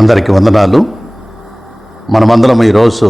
అందరికీ వందనాలు. మనమందరం ఈరోజు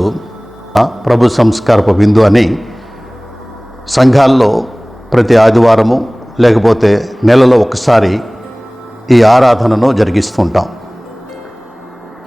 ప్రభు సంస్కారపు విందు అని సంఘాల్లో ప్రతి ఆదివారము లేకపోతే నెలలో ఒకసారి ఈ ఆరాధనను జరిగిస్తుంటాం.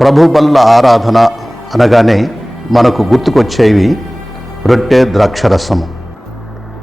ప్రభు బల్ల ఆరాధన అనగానే మనకు గుర్తుకొచ్చేవి రొట్టె ద్రాక్షరసము.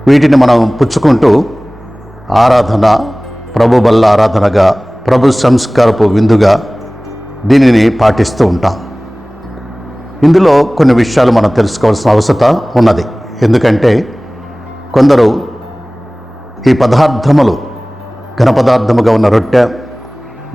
వీటిని మనం పుచ్చుకుంటూ ఆరాధన ప్రభు బల్ల ఆరాధనగా ప్రభు సంస్కారపు విందుగా దీనిని పాటిస్తూ ఉంటాం. ఇందులో కొన్ని విషయాలు మనం తెలుసుకోవాల్సిన అవసరం ఉన్నది. ఎందుకంటే కొందరు ఈ పదార్థములు ఘన పదార్థముగా ఉన్న రొట్టె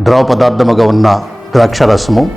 ద్రవ పదార్థముగా ఉన్న ద్రాక్షరసము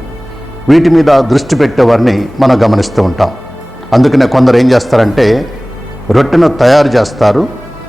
వీటి మీద దృష్టి పెట్టేవారిని మనం గమనిస్తూ ఉంటాం. అందుకనే కొందరు ఏం చేస్తారంటే రొట్టెను తయారు చేస్తారు.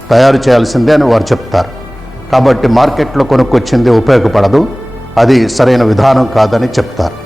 తయారు చేయాల్సిందే అని వారు చెప్తారు. కాబట్టి మార్కెట్లో కొనుక్కొచ్చింది ఉపయోగపడదు. అది సరైన విధానం కాదని చెప్తారు.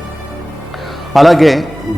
అలాగే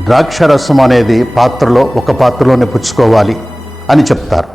ద్రాక్షరసం అనేది పాత్రలో ఒక పాత్రలోనే పుచ్చుకోవాలి అని చెప్తారు.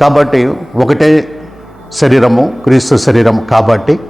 కాబట్టి ఒకటే శరీరము క్రీస్తు శరీరం కాబట్టి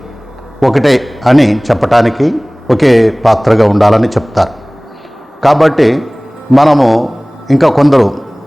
ఒకటే అని చెప్పటానికి ఒకే పాత్రగా ఉండాలని చెప్తారు. కాబట్టి మనము ఇంకా కొందరు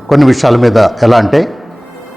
కొన్ని విషయాల మీద ఎలా అంటే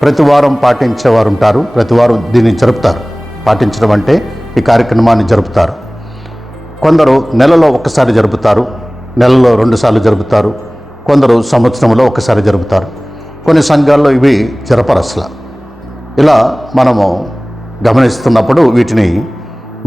ప్రతివారం పాటించేవారు ఉంటారు ప్రతివారం దీన్ని జరుపుతారు. పాటించడం అంటే ఈ కార్యక్రమాన్ని జరుపుతారు. కొందరు నెలలో ఒకసారి జరుపుతారు నెలలో రెండుసార్లు జరుపుతారు కొందరు సంవత్సరంలో ఒకసారి జరుపుతారు. కొన్ని సంఘాల్లో ఇవి జరపరసల ఇలా మనము గమనిస్తున్నప్పుడు వీటిని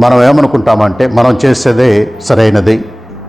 మనం ఏమనుకుంటామంటే మనం చేసేదే సరైనది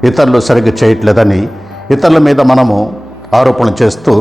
ఇతరులు సరిగ్గా చేయట్లేదని ఇతరుల మీద మనము ఆరోపణ చేస్తూ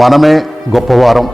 మనమే గొప్పవారం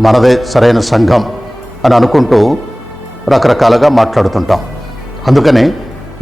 మనదే సరైన సంఘం అని అనుకుంటూ రకరకాలుగా మాట్లాడుతుంటాం. అందుకనే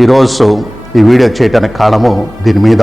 ఈరోజు ఈ వీడియో చేయటానికి కారణము దీని మీద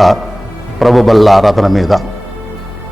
ప్రభు బల్ల ఆరాధన మీద.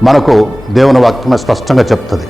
మనకు దేవుని వాక్యమే స్పష్టంగా చెప్తుంది.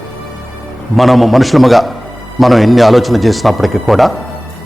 మనము మనుషులముగా మనం ఎన్ని ఆలోచన చేసినప్పటికీ కూడా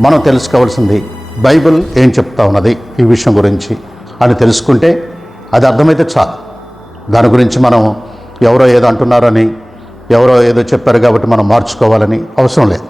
మనం తెలుసుకోవాల్సింది బైబిల్ ఏం చెప్తా ఉన్నది ఈ విషయం గురించి అని తెలుసుకుంటే అది అర్థమైతే చాలు. దాని గురించి మనం ఎవరో ఏదో అంటున్నారని ఎవరో ఏదో చెప్పారు కాబట్టి మనం మార్చుకోవాలని అవసరం లేదు.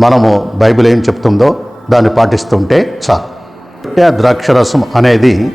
మనము బైబిల్ ఏం చెప్తుందో దాన్ని పాటిస్తుంటే చాలు. ద్రాక్షరసం అనేది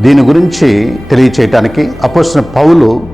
దీని గురించి తెలియచేయటానికి అపోసిన పౌలు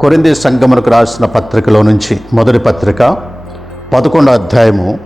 కొరింది సంగమునకు రాసిన పత్రికలో నుంచి మొదటి పత్రిక పదకొండో అధ్యాయము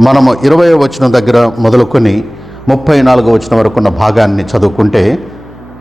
మనము ఇరవై వచనం దగ్గర మొదలుకొని ముప్పై నాలుగో వచనం వరకు ఉన్న భాగాన్ని చదువుకుంటే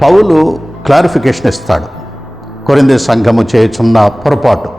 పౌలు క్లారిఫికేషన్ ఇస్తాడు. కొరింది సంఘము చేయుచున్న పొరపాటు.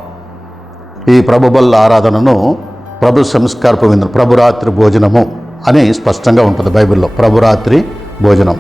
ఈ ప్రభుబల్ల ఆరాధనను ప్రభు సంస్కారపు విందు ప్రభురాత్రి భోజనము అని స్పష్టంగా ఉంటుంది బైబిల్లో ప్రభురాత్రి భోజనం.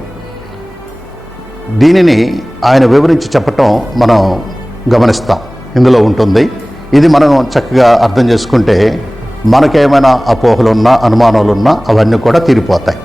దీనిని ఆయన వివరించి చెప్పటం మనం గమనిస్తాం. ఇందులో ఉంటుంది ఇది మనం చక్కగా అర్థం చేసుకుంటే మనకేమైనా అపోహలున్నా అనుమానాలున్నా అవన్నీ కూడా తీరిపోతాయి.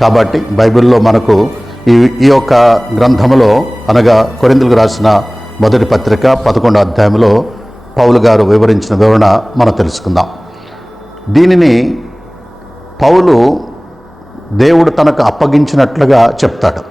కాబట్టి బైబిల్లో మనకు ఈ ఈ యొక్క గ్రంథములో అనగా కొరిందులకు రాసిన మొదటి పత్రిక పదకొండో అధ్యాయంలో పౌలు గారు వివరించిన వివరణ మనం తెలుసుకుందాం. దీనిని పౌలు దేవుడు తనకు అప్పగించినట్లుగా చెప్తాడు.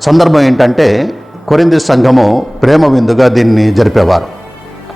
సందర్భం ఏంటంటే కొరింది సంఘము ప్రేమ విందుగా దీన్ని జరిపేవారు.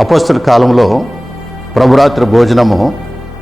అపోస్తుల కాలంలో ప్రభురాత్రి భోజనము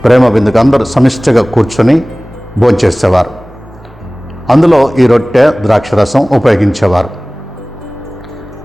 ప్రేమ విందుగా అందరూ సమిష్టిగా కూర్చొని భోంచేసేవారు. అందులో ఈ రొట్టె ద్రాక్షరసం ఉపయోగించేవారు.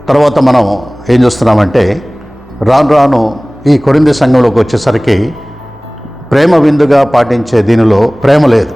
తర్వాత మనం ఏం చూస్తున్నామంటే రాను రాను ఈ కొరింది సంఘంలోకి వచ్చేసరికి ప్రేమ విందుగా పాటించే దీనిలో ప్రేమ లేదు.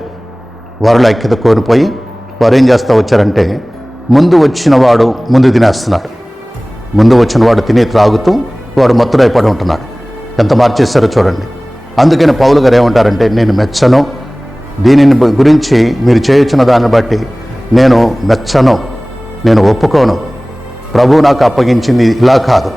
వరుల ఐక్యత కోల్పోయి వారు ఏం చేస్తూ వచ్చారంటే ముందు వచ్చిన వాడు ముందు తినేస్తున్నాడు. ముందు వచ్చినవాడు తిని త్రాగుతూ వాడు మత్తుడైపడి ఉంటున్నాడు. ఎంత మార్చేశారో చూడండి. అందుకని పౌలు గారు ఏమంటారంటే నేను మెచ్చను. దీనిని గురించి మీరు చేయించిన దాన్ని బట్టి నేను మెచ్చను. నేను ఒప్పుకోను. ప్రభు నాకు అప్పగించింది ఇలా కాదు.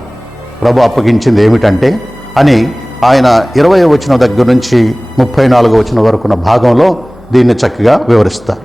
ప్రభు అప్పగించింది ఏమిటంటే అని ఆయన ఇరవై వచనం దగ్గర నుంచి ముప్పై నాలుగు వచనం వరకున్న భాగంలో దీన్ని చక్కగా వివరిస్తారు.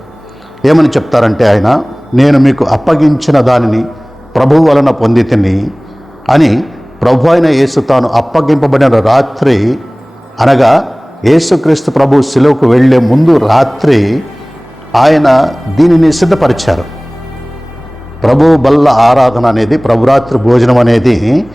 ఏమని చెప్తారంటే ఆయన నేను మీకు అప్పగించిన దానిని ప్రభు వలన పొందితిని అని ప్రభు అయిన యేసు తాను అప్పగింపబడిన రాత్రి అనగా యేసుక్రీస్తు ప్రభు శిలువకు వెళ్ళే ముందు రాత్రి ఆయన దీనిని సిద్ధపరిచారు. ప్రభు బల్ల ఆరాధన అనేది ప్రభురాత్రి భోజనం అనేది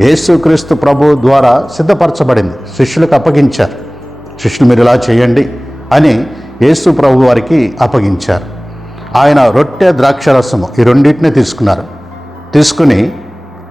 యేసుక్రీస్తు ప్రభు ద్వారా సిద్ధపరచబడింది. శిష్యులకు అప్పగించారు. శిష్యులు మీరు ఇలా చేయండి అని యేసు ప్రభు వారికి అప్పగించారు. ఆయన రొట్టె ద్రాక్షరసము ఈ రెండింటిని తీసుకున్నారు. తీసుకుని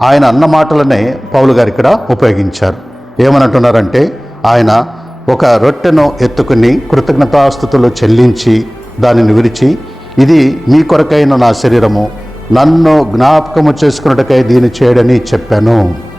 ఆయన అన్న మాటలనే పౌలు గారు ఇక్కడ ఉపయోగించారు. ఏమనంటున్నారంటే ఆయన ఒక రొట్టెను ఎత్తుకుని కృతజ్ఞతాస్థుతులు చెల్లించి దానిని విరిచి ఇది మీ కొరకైన నా శరీరము నన్ను జ్ఞాపకము చేసుకున్నట్టుకై దీన్ని చేయడని చెప్పాను.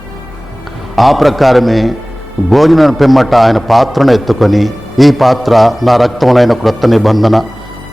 ఆ ప్రకారమే భోజనం పిమ్మట ఆయన పాత్రను ఎత్తుకొని ఈ పాత్ర నా రక్తములైన క్రొత్త నిబంధన.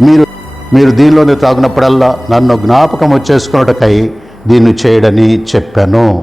మీరు మీరు దీనిలోని తాగినప్పుడల్లా నన్ను జ్ఞాపకం వచ్చేసుకున్నట్టుకై దీన్ని చేయడని చెప్పాను.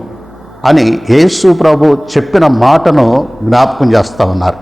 అని యేసు ప్రభు చెప్పిన మాటను జ్ఞాపకం చేస్తూ ఉన్నారు.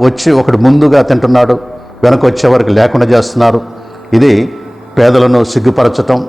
వచ్చి ఒకడు ముందుగా తింటున్నాడు వెనక వచ్చేవారికి లేకుండా చేస్తున్నారు. ఇది పేదలను సిగ్గుపరచటం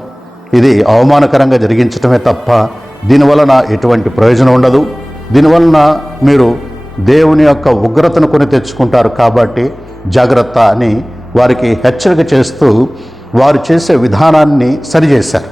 ఇది అవమానకరంగా జరిగించటమే తప్ప దీనివలన ఎటువంటి ప్రయోజనం ఉండదు. దీనివలన మీరు దేవుని యొక్క ఉగ్రతను కొని తెచ్చుకుంటారు కాబట్టి జాగ్రత్త అని వారికి హెచ్చరిక చేస్తూ వారు చేసే విధానాన్ని సరిచేశారు.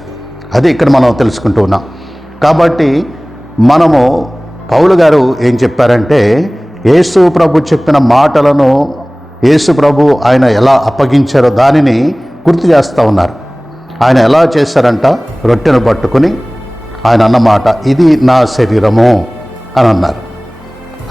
అది ఇక్కడ మనం తెలుసుకుంటూ ఉన్నాం. కాబట్టి మనము పౌలు గారు ఏం చెప్పారంటే యేసు ప్రభు చెప్పిన మాటలను యేసు ప్రభు ఆయన ఎలా అప్పగించారో దానిని గుర్తు చేస్తూ ఉన్నారు. ఆయన ఎలా చేశారంట? రొట్టెను పట్టుకుని ఆయన అన్నమాట ఇది నా శరీరము. అని అన్నారు.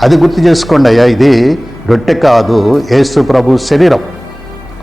అది గుర్తు చేసుకోండి అయ్యా ఇది రొట్టె కాదు యేసు ప్రభు శరీరం.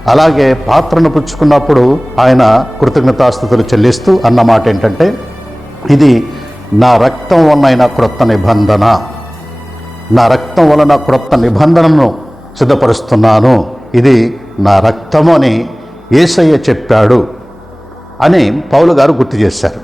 అలాగే పాత్రను పుచ్చుకున్నప్పుడు ఆయన కృతజ్ఞతాస్థుతులు చెల్లిస్తూ అన్నమాట ఏంటంటే ఇది నా రక్తం వలన క్రొత్త నిబంధన. నా రక్తం వలన క్రొత్త నిబంధనను సిద్ధపరుస్తున్నాను. ఇది నా రక్తము అని ఏసయ్య చెప్పాడు అని పౌలు గారు గుర్తు చేశారు.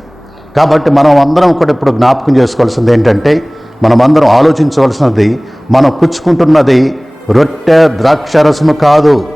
కాబట్టి మనం అందరం కూడా ఇప్పుడు జ్ఞాపకం చేసుకోవాల్సింది ఏంటంటే మనమందరం ఆలోచించవలసినది మనం పుచ్చుకుంటున్నది రొట్టె ద్రాక్షరసము కాదు.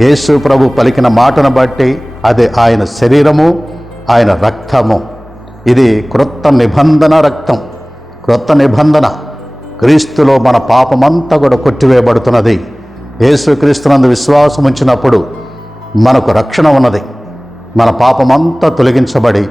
యేసు ప్రభు పలికిన మాటను బట్టి అది ఆయన శరీరము ఆయన రక్తము. ఇది క్రొత్త నిబంధన రక్తం. క్రొత్త నిబంధన. క్రీస్తులో మన పాపమంతా కూడా కొట్టివేయబడుతున్నది. యేసుక్రీస్తునందు విశ్వాసం ఉంచినప్పుడు మనకు రక్షణ ఉన్నది. మన పాపమంతా తొలగించబడి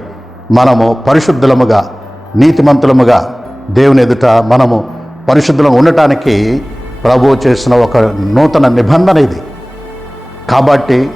మనము పరిశుద్ధులముగా నీతిమంతులముగా దేవుని ఎదుట మనము పరిశుద్ధులం ఉండటానికి ప్రభు చేసిన ఒక నూతన నిబంధన ఇది. కాబట్టి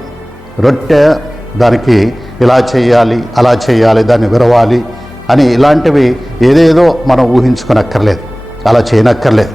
రొట్టె దానికి ఇలా చేయాలి అలా చేయాలి దాన్ని విరవాలి అని ఇలాంటివి ఏదేదో మనం ఊహించుకునక్కర్లేదు. అలా చేయనక్కర్లేదు.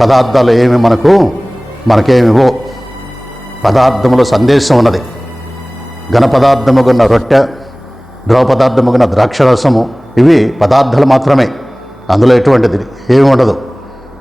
పదార్థాలు ఏమి మనకు మనకేమివో పదార్థములో సందేశం ఉన్నది. ఘన పదార్థముగున్న రొట్టె ద్రవ పదార్థముగున్న ద్రాక్షరసము ఇవి పదార్థాలు మాత్రమే. అందులో ఎటువంటిది? ఏమి ఉండదు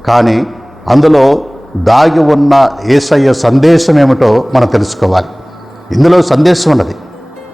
కానీ అందులో దాగి ఉన్న ఏసయ్య సందేశం ఏమిటో మనం తెలుసుకోవాలి. ఇందులో సందేశం ఉన్నది.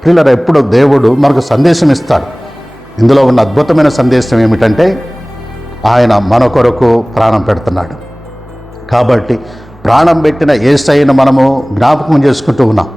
పిల్లలు ఎప్పుడు దేవుడు మనకు సందేశం ఇస్తాడు. ఇందులో ఉన్న అద్భుతమైన సందేశం ఏమిటంటే ఆయన మన కొరకు ప్రాణం పెడుతున్నాడు. కాబట్టి ప్రాణం పెట్టిన ఏసైను మనము జ్ఞాపకం చేసుకుంటూ ఉన్నాం.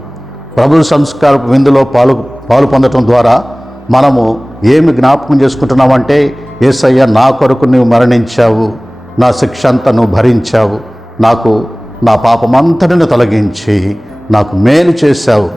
ప్రభు సంస్కార విందులో పాలు పాలు పొందటం ద్వారా మనము ఏమి జ్ఞాపకం చేసుకుంటున్నామంటే ఏసయ్య నా కొరకు నువ్వు మరణించావు నా శిక్ష అంతా నువ్వు భరించావు నాకు నా పాపమంతటిని తొలగించి నాకు మేలు చేశావు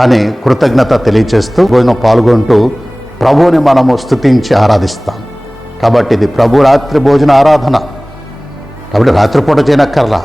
అని కృతజ్ఞత తెలియచేస్తూ భోజనం పాల్గొంటూ ప్రభువుని మనము స్తుతించి ఆరాధిస్తాం. కాబట్టి ఇది ప్రభు రాత్రి భోజన ఆరాధన. కాబట్టి రాత్రిపూట చేయనక్కర్లా.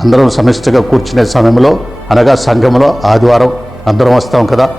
అందరం సమిష్టిగా కూర్చునే సమయంలో అనగా సంఘంలో ఆదివారం అందరం వస్తాం కదా.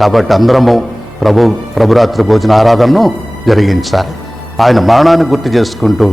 కాబట్టి అందరము ప్రభు ప్రభురాత్రి భోజన ఆరాధనను జరిగించాలి. ఆయన మరణాన్ని గుర్తు చేసుకుంటూ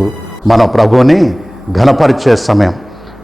మన ప్రభుని ఘనపరిచే సమయం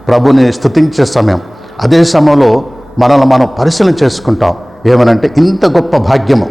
ప్రభుని స్తుతించే సమయం అదే సమయంలో మనల్ని మనం పరిశీలన చేసుకుంటాం. ఏమనంటే ఇంత గొప్ప భాగ్యము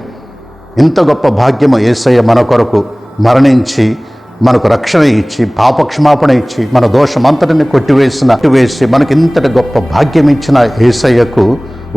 ఇంత గొప్ప భాగ్యము ఏసయ్య మన కొరకు మరణించి మనకు రక్షణ ఇచ్చి పాపక్షమాపణ ఇచ్చి మన దోషం అంతటిని కొట్టివేసిన కొట్టివేసి మనకి ఇంతటి గొప్ప భాగ్యం ఇచ్చిన ఏసయ్యకు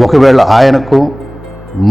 ఒకవేళ ఆయనకు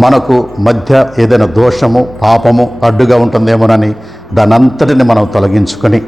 మనకు మధ్య ఏదైనా దోషము పాపము అడ్డుగా ఉంటుందేమోనని దాని అంతటిని మనం తొలగించుకొని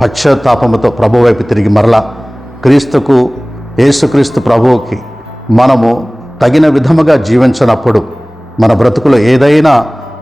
పశ్చాత్తాపముతో ప్రభు వైపు తిరిగి మరలా క్రీస్తుకు యేసుక్రీస్తు ప్రభువుకి మనము తగిన విధముగా జీవించినప్పుడు మన బ్రతుకులో ఏదైనా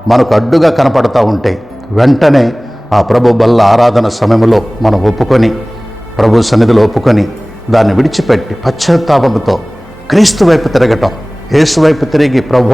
మనకు అడ్డుగా కనపడతా ఉంటే వెంటనే ఆ ప్రభు బల్ల ఆరాధన సమయంలో మనం ఒప్పుకొని ప్రభు సన్నిధిలో ఒప్పుకొని దాన్ని విడిచిపెట్టి పశ్చాత్తాపంతో క్రీస్తు వైపు తిరగటం యేసువైపు తిరిగి ప్రభు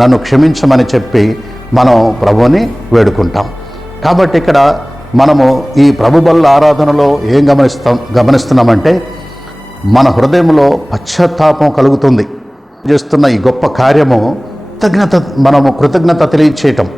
నన్ను క్షమించమని చెప్పి మనం ప్రభుని వేడుకుంటాం. కాబట్టి ఇక్కడ మనము ఈ ప్రభు బల్ల ఆరాధనలో ఏం గమనిస్తాం గమనిస్తున్నామంటే మన హృదయంలో పశ్చాత్తాపం కలుగుతుంది. చేస్తున్న ఈ గొప్ప కార్యము కృతజ్ఞత మనము కృతజ్ఞత తెలియచేయటం.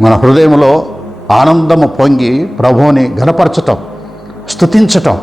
మన హృదయంలో ఆనందము పొంగి ప్రభువుని ఘనపరచటం స్తుతించటం.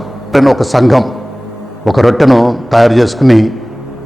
ఒక సంఘం ఒక రొట్టెను తయారు చేసుకుని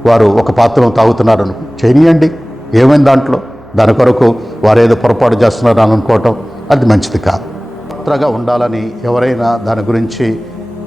వారు ఒక పాత్రను తాగుతున్నారు చేయనియండి ఏమైంది దాంట్లో? దాని కొరకు వారు ఏదో పొరపాటు చేస్తున్నారు అని అనుకోవటం అది మంచిది కాదు. పాత్రగా ఉండాలని ఎవరైనా దాని గురించి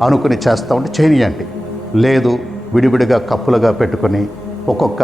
అనుకుని చేస్తూ ఉంటే చేయనియండి లేదు విడివిడిగా కప్పులుగా పెట్టుకొని ఒక్కొక్క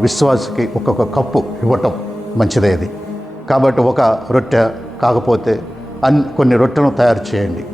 విశ్వాసకి ఒక్కొక్క కప్పు ఇవ్వటం మంచిదేది కాబట్టి ఒక రొట్టె కాకపోతే అన్ కొన్ని రొట్టెలను తయారు చేయండి.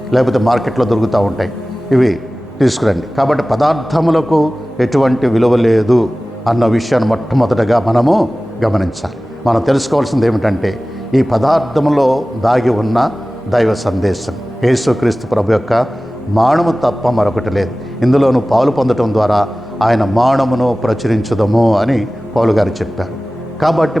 లేకపోతే మార్కెట్లో దొరుకుతూ ఉంటాయి. ఇవి తీసుకురండి. కాబట్టి పదార్థములకు ఎటువంటి విలువ లేదు అన్న విషయాన్ని మొట్టమొదటగా మనము గమనించాలి. మనం తెలుసుకోవాల్సింది ఏమిటంటే ఈ పదార్థములో దాగి ఉన్న దైవ సందేశం యేసుక్రీస్తు ప్రభు యొక్క మానము తప్ప మరొకటి లేదు. ఇందులోను పాలు పొందటం ద్వారా ఆయన మానమును ప్రచురించుదము అని పౌలు గారు చెప్పారు. కాబట్టి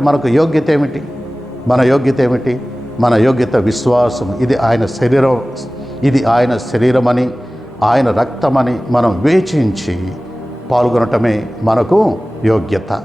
మనకు యోగ్యత ఏమిటి? మన యోగ్యత ఏమిటి? మన యోగ్యత విశ్వాసం ఇది ఆయన శరీరం ఇది ఆయన శరీరమని ఆయన రక్తమని మనం వేచించి పాల్గొనటమే మనకు యోగ్యత.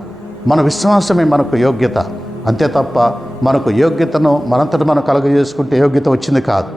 మన విశ్వాసమే మనకు యోగ్యత. అంతే తప్ప మనకు యోగ్యతను మనంతట మనం కలుగజేసుకుంటే యోగ్యత వచ్చింది కాదు.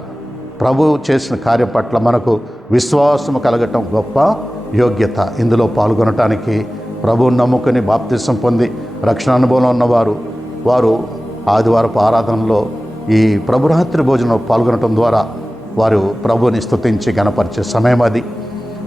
ప్రభు చేసిన కార్యం పట్ల మనకు విశ్వాసము కలగటం గొప్ప యోగ్యత. ఇందులో పాల్గొనటానికి ప్రభువును నమ్ముకుని బాప్తిసం పొంది రక్షణ అనుభవంలో ఉన్నవారు వారు ఆదివారపు ఆరాధనలో ఈ ప్రభురాత్రి భోజనం పాల్గొనటం ద్వారా వారు ప్రభుని స్తుతించి గణపరిచే సమయం అది.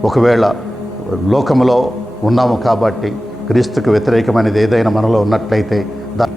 ఒకవేళ లోకములో ఉన్నాము కాబట్టి క్రీస్తుకు వ్యతిరేకమైనది ఏదైనా మనలో ఉన్నట్లయితే దా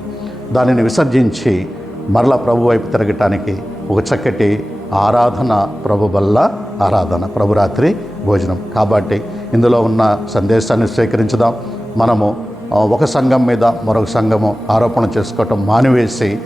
దానిని విసర్జించి మరలా ప్రభు వైపు తిరగటానికి ఒక చక్కటి ఆరాధన ప్రభు వల్ల ఆరాధన ప్రభురాత్రి భోజనం. కాబట్టి ఇందులో ఉన్న సందేశాన్ని స్వీకరించుదాం. మనము ఒక సంఘం మీద మరొక సంఘము ఆరోపణ చేసుకోవటం మానివేసి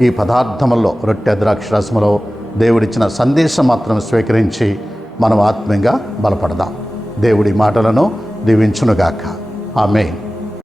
ఈ పదార్థములో రొట్టె ద్రాక్షరసములో దేవుడిచ్చిన సందేశం మాత్రం స్వీకరించి మనం ఆత్మీయంగా బలపడదాం. దేవుడి మాటలను దీవించునుగాక. ఆమె